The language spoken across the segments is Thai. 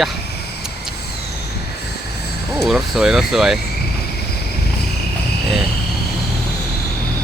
ยะโอ้รถสวยรถสวย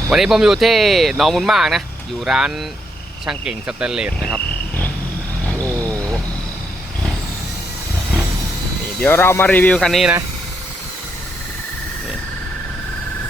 วันนี้ผมอยู่ที่หนองมุนมากนะ อยู่ร้านช่างเก่งสเตนเลสนะครับโอ้นี่เดี๋ยวเรามารีวิวคันนี้นะ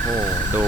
โอ้ดู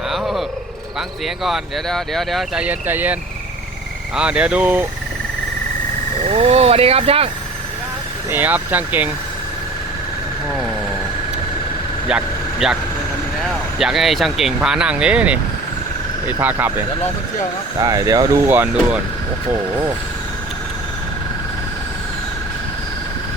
เอาฟังเสียงก่ อนเดี๋ยวเดี๋ยวเดี๋ยวเดี๋ยวใจเย็นใจเย็นอ่าเดี๋ยวดูโอ้สวัสดีครับช่างนี่ครับช่างเก่งโอ้อยากอยากแล้วอยากให้ช่างเก่งพานั่งนี่นี่ไอ้พาขับเนี่ยเดี๋ยวลองไปเที่ยวครับได้เดี๋ยวดูก่อนดูก่อนโอ้โห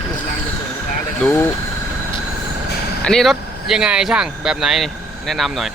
กำลังจะส่งลูกค้าเลยครับดู อันนี้รถยังไงช่างแบบไหนนี่แนะนำหน่อย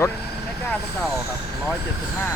รถ ไม่กล้าตัว เก่าครับร้อยเจ็ดสิบห้า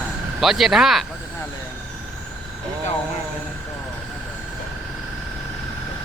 ร้อยเจ็ดห้าร้อยเจ็ดห้าแรงนี่เก่ามากเลยนะก็น่า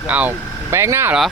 จะเอาแปลงหน้าเหรอ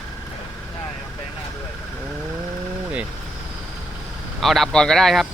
ใช่เอาแปลงหน้าด้วยโอ้นี่เอาดับก่อนก็ได้ครับ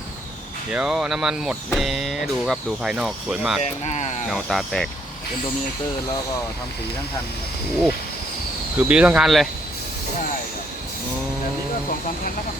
เดี๋ยวน้ำมันหมดนี่ดูครับดูภายนอกสวยมาก แปลงหน้าเงาตาแตกเป็นโดมิเนเตอร์แล้วก็ทำสีทั้งคันครับโอ้คือบิวทั้งคันเลยใช่ครับแบบนี้ก็สองสามคันแล้วครับ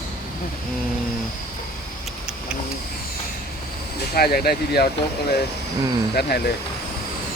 อืมมันลูกค้าอยากได้ทีเดียวโจ๊กก็เลยอืมจัดให้เลย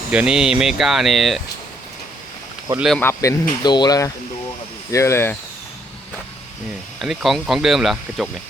เดี๋ยวนี้เมกาเนี่ยคนเริ่มอัพเป็นโดแล้วนะเป็นดูครับพี่เยอะเลยนี่อันนี้ของของเดิมเหรอกระจกเนี่ย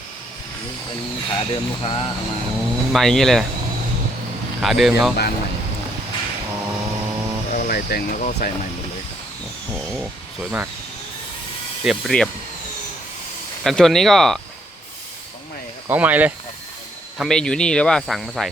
นี่เป็นขาเดิมลูกค้าเอามามาอย่างนี้เลยนะขาเดิมเขาปลี่ยนบานใหม่อ๋อเอาอะไรแต่งแล้วก็ใส่ใหม่หมดเลยครับโอ้โหสวยมาก เรียบเรียบกันชนนี้ก็ของใหม่ครับของใหม่เลย ทำเองอยู่นี่หรือว่าสั่งมาใส่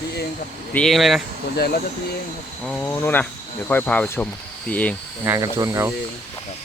ตีเองครับตีเองเลยนะส่วนใหญ่เราจะตีเองครับอ๋อนู่นนะเดี๋ยวค่อยพาไปชมตีเอง งานกันชนเขาตีองครับ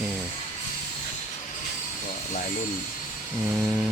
นี่ก็หลายรุ่น อืม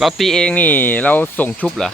เราตีเองนี่เราส่งชุบเหรอ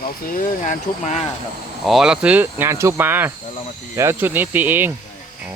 เราซื้องานชุบมาครับอ๋อเราซื้องานชุบมา แล้วเรามาตีแล้วชุดนี้ตีเองใช่อ๋อ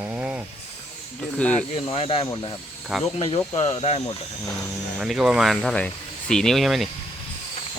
ก็ยื่นคือมากยื่นน้อยได้หมดนะครับ ครับ ยกไม่ยกก็ได้หมดอะครับ อืมอันนี้ก็ประมาณเท่าไหร่สี่นิ้วใช่ไหมนี่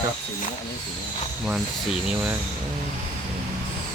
ครับสีนี้อันนี้สีนี้ครับประมาณสี่นิ้วนะ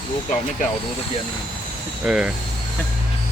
ดูเก่าไม่เก่าดูทะเบียน เออ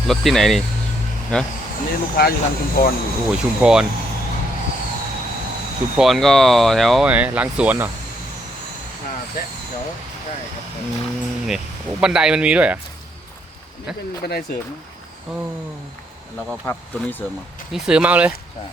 รถที่ไหนนี่ อันนี้ลูกค้าอยู่ทางชุมพรอยู่โอ้โหชุมพร ชุมพรก็แถวไหนหลังสวนเหรออ่าแจ๊ะเดี๋ยวใช่ครับอืมนี่โอ้บันไดมันมีด้วยเหรอะอันนี้เป็นบันไดเสริม เราก็พับตัวนี้เสริมมานี่ซื้อมาเอาเลย ใช่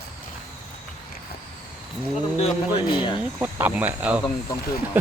เดิมๆไม่ค่อยมีอะ โคตรต่ำอะเอาเราต้องต้องเพิ่มเอา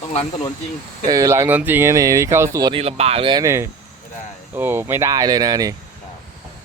ต้องหลังถนนจริงเออหลังนั้นจริงนะนี่นี่เข้าสวนนี่ลำบากเลยนะนี่ ไม่ได้ โอ้ไม่ได้เลยนะนี่ครับ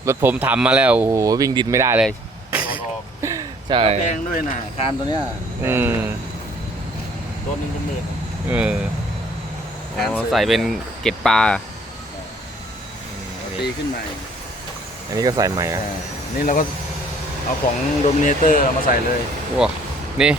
รถผมทำมาแล้วโอ้โหวิ่งดินไม่ได้เลยถอดออกใช่แพงด้วยนะคานตัวเนี้ยอืมตัวหนึงเป็นหมื่น เออคานอ๋อสวยใส่เป็นเกล็ดปลาอืมตีขึ้นมาอันนี้ก็ใส่ใหม่นะอ่านี่เราก็ เอาของโดมิเนเตอร์มาใส่เลย ว้านี่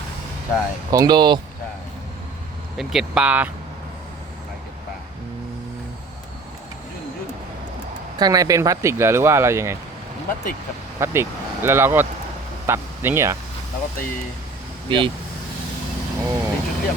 ใช่ของโดใช่เป็นเกล็ดปลาลายเก็บปลายุ่นยุ่นข้างในเป็นพลาสติกเหรอหรือว่าเรายังไงพลาสติกครับพลาสติกแล้วเราก็ตัดอย่างเงี้ยเหรอแล้วก็ตีดีโอ้ตีจุดเรียบ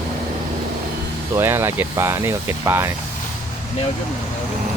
สวยอะไรเกล็ดปลานี่ก็เกล็ดปลาเนี่ยแนวยุ่นแนวอืยุ่นม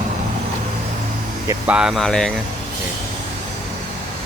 เกล็ดปลามาแรงนะนี่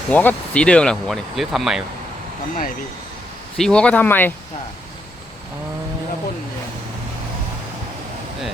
หัวก็สีเดิมเหรอหัวนี่หรือทำใหม่น้ำใหม่พี่สีหัวก็ทำใหม่ใช่นี่เราพ่นเองเอ้ย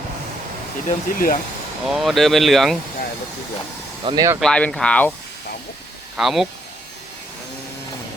สีเดิมสีเหลืองอ๋อเดิมเป็นเหลือง ใช่รถสีเหลืองตอนนี้ก็กลายเป็นขาว ขาวมุกขาวมุก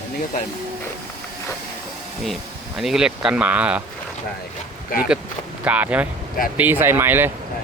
อันนี้ก็ใส่มานี่ อันนี้ก็เรียกกันหมาเหรอใช่ครับนี่ก็กาดใช่ไหมกาดตีใส่ไหมเลยใช่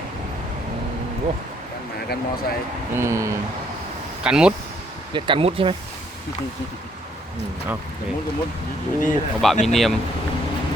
กันหมากันมอไซค์อืมกันมุด เรียกกันมุดใช่ไหมอืมเอาสมนี่มติสมมติอยู่อู้ดีกระบะมีเนียม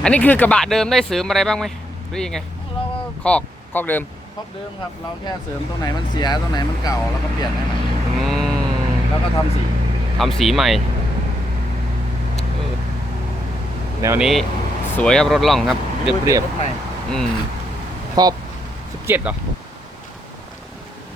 อันนี้คือกระบะเดิมได้เสริมอะไรบ้างไหมหรือยังไงเราคอกคอกเดิมครอบเดิมครับ เราแค่เสริมตรงไหนมันเสียตรงไหนมันเก่าแล้วก็เปลี่ยนให้ใหม่อืมแล้วก็ทำสีทำสีใหม่เออแนวนี้สวยครับรถล่องครับ เรียบเรียบถใหม่ๆอืมขอบสิบเจ็ดเหรอ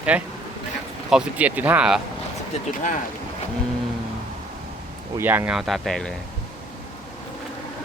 ใช่ไหมขอบสิบเจ็ดจุดห้าเหรอ17 เจ็ดจุดห้าอืมโอ้ยางเงาตาแตกเลย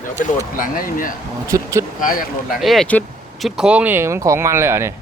เดี๋ยวไปโหลดหลังให้เนี่ยอ๋อชุดชุด ลูกค้าอยากโหลดหลังเอ๊ะชุดชุดโค้งนี่มันของมันเลยเหรอเนี่ย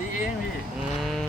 ตีเองพี่อืม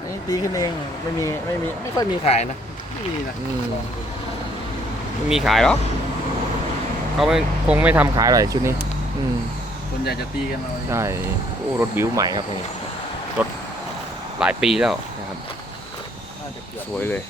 อันนี้ตีขึ้นเองไม่มีไม่มีไม่ค่อยมีขายนะไม่มีนะอืม ลองดูไม่มีขายหรอกเขาไม่คงไม่ทำขายหรอกชุดนี้ อืม ส่วนใหญ่จะตีกันเอาใช่โอ้รถบิวใหม่ครับนี่รถหลายปีแล้วนะครับน่าจะเกือบ สวยเลย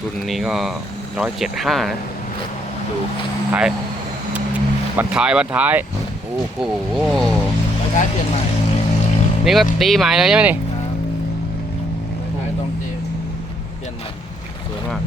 รุ่นนี้ก็ร้อยเจ็ดห้านะ ดูท้ายบันท้ายบันท้าย โอ้โหคล้ายๆเปลี่ยนใหม่ นี่ก็ตีใหม่เลยใช่ไหมนี่ครับคล้ายๆตองเจเปลี่ยนใหม่ สวยมาก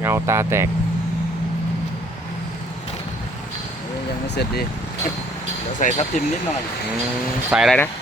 เงาตาแตกเอ้ยยังไม่เสร็จดี เดี๋ยวใส่ทับทิมนิดหน่อยอืมใส่อะไรนะส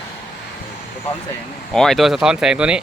ะท้อนแสงนี่อ๋อไอตัวสะท้อนแสงตัวนี้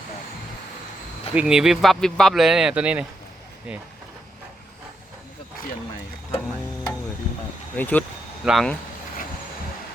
วิ่งหนีวิบวับวิบวับเลยนะเนี่ยตัวนี้เนี่ยนี่ก็เปลี่ยนใหม่ทำใหม่นี่ชุดหลัง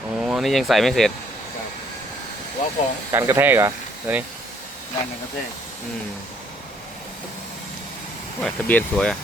อ๋อนี่ยังใส่ไม่เสร็จล้อของกันกระแทกเหรอตัวนี้ยางกันกระแทกอืมโอ้ยทะเบียนสวยอะ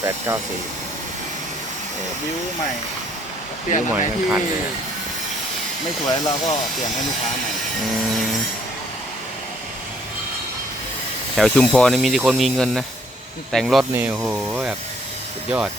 แปดเก้าสี่บิวใหม่ เปลี่ยนบิ้วใหม่อะไรทั้งที่คันเลย ไม่สวยเราก็เปลี่ยนให้ลูกค้าใหม่อืมแถวชุมพรนี่มีแต่คนมีเงินนะ แต่งรถนี่โอ้โหแบบสุดยอด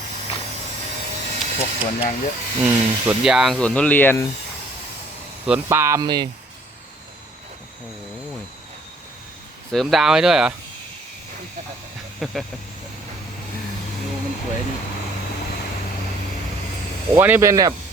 พวกสวนยางเยอะอืมสวนยางสวนทุเรียน สวนปาล์มนี่โอ้โหเสริมดาวให้ด้วยเหรอ ดูมันสวยดีโอ้อันนี้เป็นแบบกล่อง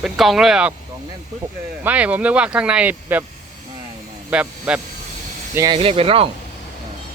เป็นกล่องเลยเหรอ กล่องแน่นปึ๊กเลยอะไม่ผมนึกว่าข้างในแบบไม่ไม่แบบแบบยังไงเขาเรียกเป็นร่อง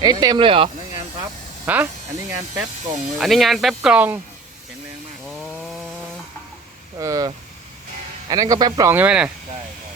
เอ้ยเต็มเลยเหรอ อันนั้นงานพับ ฮะ อันนี้งานแป๊บกล่องเลยอันนี้งานแป๊บกล่อง แข็งแรงมาก อ๋อ เออ อันนั้นก็แป๊บกล่องใช่ไหมเนี่ยได้ได้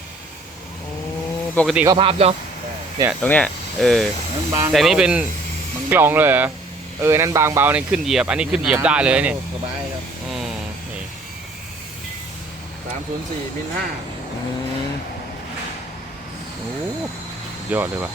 โอ้ปกติเขาพับเนาะ ได้เนี่ยตรงเนี้ย เออ นั้นบางแต่นี่เป็น บางกล่องเลยเหรอ เออ นั่นบางเบาเนี่ยขึ้นเหยียบ อันนี้ขึ้นเหยียบได้เลยเนี่ย สบายครับอืมนี่ สามศูนย์สี่มิลห้าอืมโอ้ยอดเลยว่ะ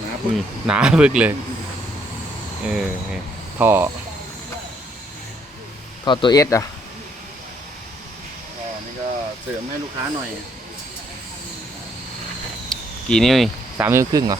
หนาอืปึ๊กมหนาบึกเลย เออนี่ท่อ ท่อตัวเอสอะ อ๋อนี่ก็เสริมให้ลูกค้าหน่อยกี่นิ้วนี่สามนิ้วครึ่งเหรอ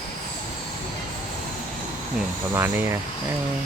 อืมประมาณนี้นะเออ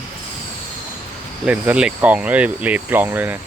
เล่นซะเหล็กกล่องเลยเลดกล่องเลยนะ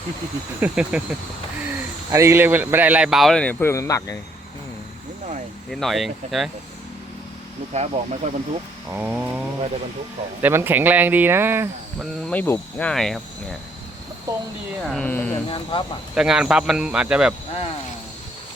อันนี้เรียกไม่ได้ไล่เบาเลยเนี่ยเพิ่มน้ำหนักไงอืมนิดหน่อยนิดหน่อยเองใช่ไหมลูกค้าบอกไม่ค่อยบรรทุกอ๋อไม่ค่อยได้บรรทุกของแต่มันแข็งแรงดีนะ มันไม่บุบง่ายครับ เนี่ยมันตรงดีอะอืมมันไม่เหมือนงานพับอะแต่งานพับมันอาจจะแบบอ่า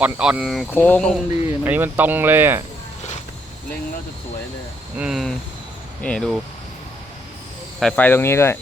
อ่อนๆโค้งตรงดีอันนี้มันตรงเลยอะเล็งแล้วจะสวยเลยอะอืมนี่ดูสายไฟตรงนี้ด้วย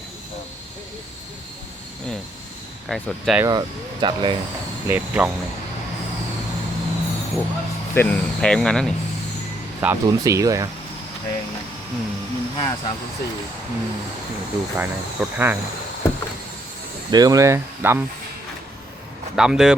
นี่ ใครสนใจก็จัดเลยเลดกล่องเลยโอ้เส้นแพงเหมือนกันนะนี่สามศูนย์สี่ด้วยนะแพงนะอืมมิลห้าสามศูนย์สี่อืมนี่ดูภายในรถห้าง เดิมเลยดำดำเดิม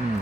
อืม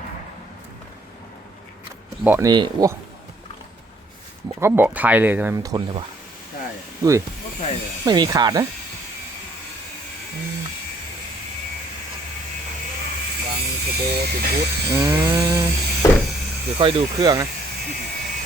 เบาะนี่ว้าเบาะก็เบาะไทยเลยทำไมมันทนใช่ปะใช่ดูดิรถไทยเลยไม่มีขาดนะ วางเทอร์โบติดบูทอืมเดี๋ยวค่อยดูเครื่องนะ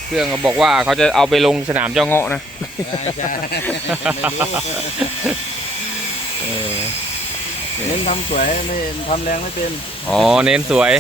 เครื่องเขาบอกว่าเขาจะเอาไปลงสนามเจ้าเงาะนะใช่ใช่ไม่รู้เออเน้นทำสวยไม่ทำแรงไม่เป็นอ๋อเน้นสวย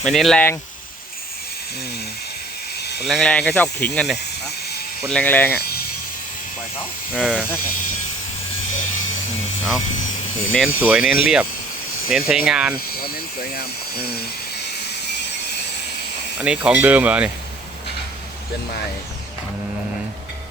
ไม่เน้นแรงอืมคนแรงๆก็ชอบขิงกันเนี่ยคนแรงๆอะปล่อยเขาเอออืมเอานี่เน้นสวยเน้นเรียบ เน้นใช้งาน เราเน้นสวยงาม อืม อันนี้ของเดิมเหรอเนี่ยเป็นไม้อืม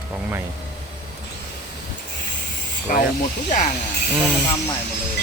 ของใหม่ เก่าหมดทุกอย่างอะอืม ต้องมาทำใหม่หมดเลย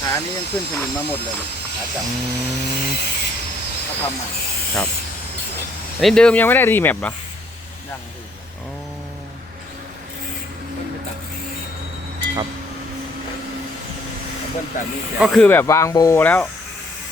ขานี้ยังขึ้นสนิมมาหมดเลยขาจับอืมก็ทำใหม่อันนี้เดิมยังไม่ได้รีแมปเหรอยังดิ อ๋อ เพิ่งไปตัด ครับ เพิ่งตัดนี่เสียก็คือแบบวางโบแล้ว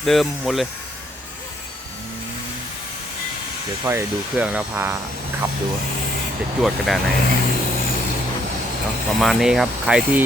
เดิมหมดเลยอืมเดี๋ยวค่อยดูเครื่องแล้วพาขับดูว่าจะจวดขนาดไหนเนาะประมาณนี้ครับ ใครที่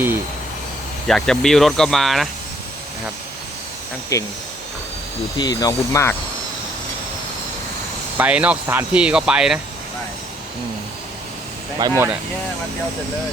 อยากจะบิวรถก็มานะนะครับตั้งเก่งอยู่ที่หน้องบุญมาก ไปนอกสถานที่ก็ไปนะ ได้อืม ไปหมดอะเนี่ยวันเดียวเสร็จเลย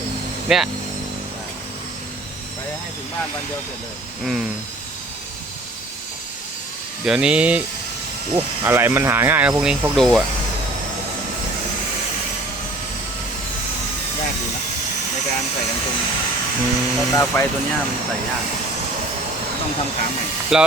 เนี่ยไปให้ถึง บ้านวันเดียวเสร็จเลย อืม เดี๋ยวนี้อู้อะไรมันหาง่ายนะพวกนี้พวกดูอะยากดีนะในการใส่กันตรงอืมเพราะตาไฟตัวเนี้ยมันใส่ยาก ต้องทำขาใหม่เรา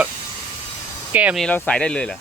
แก้มนี้เราใส่ได้เลยเหรอ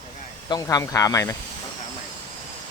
ใส่ได้ต้องทำขาใหม่ไหมทำขาใหม่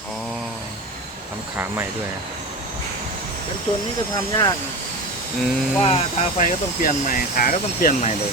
อ๋อทำขาใหม่ด้วยนะ กันชนนี่ก็ทำยากนะ อืมว่าตาไฟก็ต้องเปลี่ยนใหม่ขาก็ต้องเปลี่ยนใหม่เลย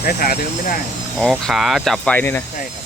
ใช้ขาเดิมไม่ได้อ๋อขาจับไฟนี่นะใช่ครับ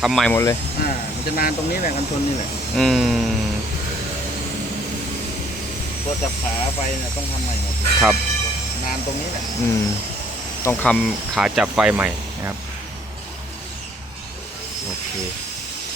ทำใหม่หมดเลย อ่ามันจะนานตรงนี้แหละกันชนนี่แหละอืมตัวจับขาไฟเนี่ยต้องทำใหม่หมดเลยครับ นานตรงนี้แหละอืม ต้องทำขาจับไฟใหม่นะครับ โอเค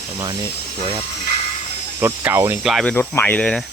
ประมาณนี้สวยครับ รถเก่านี่กลายเป็นรถใหม่เลยนะ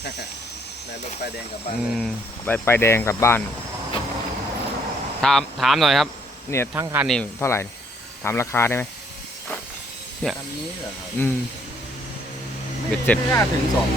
แล้วรถไฟแดงกลับบ้านอืเลยมไปไปแดงกลับบ้าน ถามถามหน่อยครับ เนี่ยทั้งคันนี่เท่าไหร่ ถามราคาได้ไหมเนี่ยคันนี้เหรอครับอืม เบ็ดเสร็จ ไม่น่าถึงสอง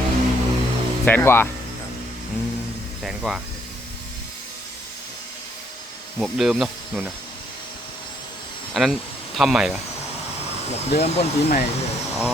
แสนกว่า ครับ อืม แสนกว่า หมวกเดิมเนาะนู่นนะอันนั้นทำใหม่เหรอ หลบเดิมพ่นสีใหม่เลยอ๋อ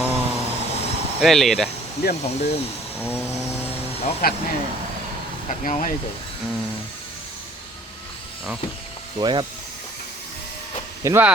ไม่ได้เลดอะ เลี่ยมของเดิม อ๋อ เราขัดให้ขัดเงาให้เฉยอืมเอาสวยครับ เห็นว่า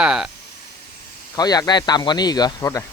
เขาอยากได้ต่ำกว่านี้อีกเหรอรถอะ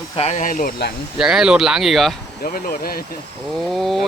ลูกค้าจะให้โหลดหลัง อยากให้โหลดหลังอีกเหรอ เดี๋ยวไปโหลดให้โอ้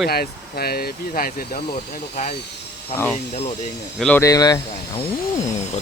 ยเดี๋วถ่ายถ่ายพี่ถ่ายเสร็จเดี๋ยวโหลดให้ลูกค้าอีกทำเอา เองเดี๋ยวโหลดเองเนี่ย เดี๋ยวโหลดเองเลยใช่ เอาก็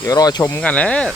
เดี๋ยวรอชมกันแหล้ว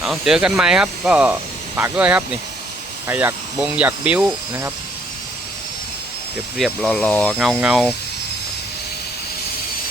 เอาเจอกันใหม่ครับ ก็ฝากด้วยครับนี่ ใครอยากบงอยากบิ้วนะครับเรียบเรียบรอรอเงาเงา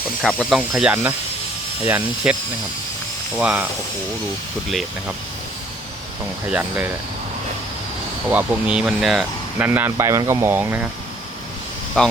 คนขับก็ต้องขยันนะ ขยันเช็ดนะครับ เพราะว่าโอ้โหดูสุดเลดนะครับ ต้องขยันเลยแหละเพราะว่าพวกนี้มันเนี่ยนานๆไปมันก็มองนะครับต้อง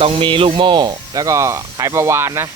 ต้องมีลูกโม่ แล้วก็ขายประวานนะ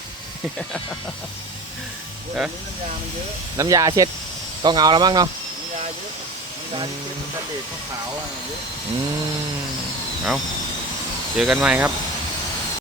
น้ำยาเยอะน้ำยาเช็ดต้องเอาแล้วมั้งเนาะน้ำยาเยอะ น้ำยาที่เป็นสแตนเลสขาวๆอะเยอะ อืมเอาเจอกันใหม่ครับ